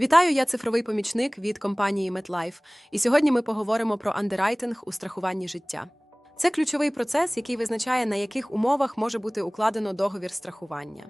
Вітаю, я цифровий помічник від компанії MetLife. І сьогодні ми поговоримо про андеррайтинг у страхуванні життя. Це ключовий процес, який визначає, на яких умовах може бути укладено договір страхування.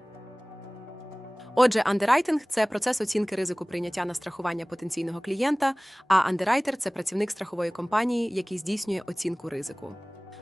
Отже, андеррайтинг – це процес оцінки ризику прийняття на страхування потенційного клієнта, а андеррайтер – це працівник страхової компанії, який здійснює оцінку ризику.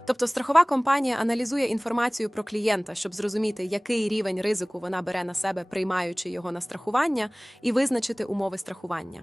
Тобто страхова компанія аналізує інформацію про клієнта, щоб зрозуміти, який рівень ризику вона бере на себе, приймаючи його на страхування, і визначити умови страхування.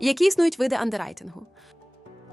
Які існують види андеррайтингу?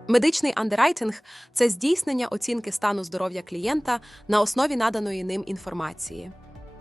Медичний андеррайтинг – це здійснення оцінки стану здоров'я клієнта на основі наданої ним інформації.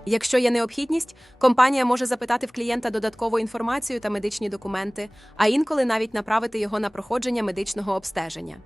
Якщо є необхідність, компанія може запитати в клієнта додаткову інформацію та медичні документи, а інколи навіть направити його на проходження медичного обстеження.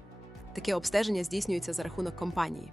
Таке обстеження здійснюється за рахунок компанії.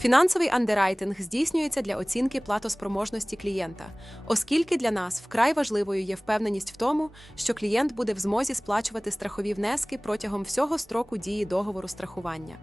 Фінансовий андеррайтинг здійснюється для оцінки платоспроможності клієнта, оскільки для нас вкрай важливою є впевненість в тому, що клієнт буде в змозі сплачувати страхові внески протягом всього строку дії договору страхування.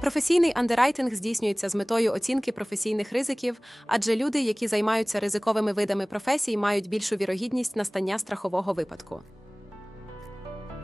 Професійний андеррайтинг здійснюється з метою оцінки професійних ризиків, адже люди, які займаються ризиковими видами професій, мають більшу вірогідність настання страхового випадку.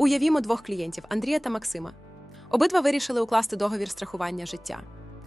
Уявімо двох клієнтів Андрія та Максима. Обидва вирішили укласти договір страхування життя.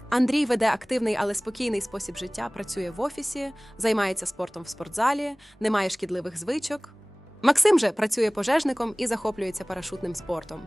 Андрій веде активний, але спокійний спосіб життя, працює в офісі, займається спортом в спортзалі, не має шкідливих звичок. Максим же працює пожежником і захоплюється парашутним спортом.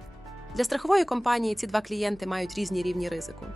Для страхової компанії ці два клієнти мають різні рівні ризику.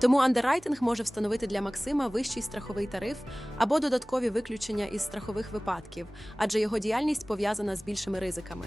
Тому андеррайтинг може встановити для Максима вищий страховий тариф або додаткові виключення із страхових випадків, адже його діяльність пов'язана з більшими ризиками.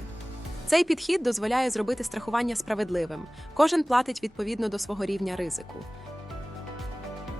Цей підхід дозволяє зробити страхування справедливим. Кожен платить відповідно до свого рівня ризику.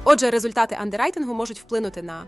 Отже, результати андеррайтингу можуть вплинути на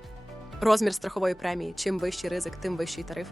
розмір страхової премії. Чим вищий ризик, тим вищий тариф.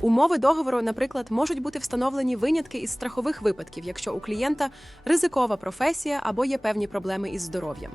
Умови договору, наприклад, можуть бути встановлені винятки із страхових випадків, якщо у клієнта ризикова професія або є певні проблеми із здоров'ям.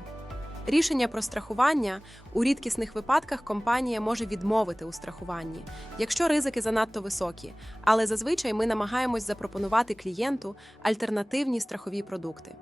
Рішення про страхування у рідкісних випадках компанія може відмовити у страхуванні, якщо ризики занадто високі, але зазвичай ми намагаємось запропонувати клієнту альтернативні страхові продукти.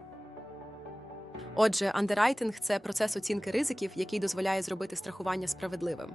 Отже, андеррайтинг – це процес оцінки ризиків, який дозволяє зробити страхування справедливим.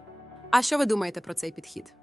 А що ви думаєте про цей підхід?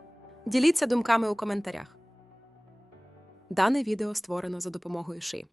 Діліться думками у коментарях. Дане відео створено за допомогою ШИ.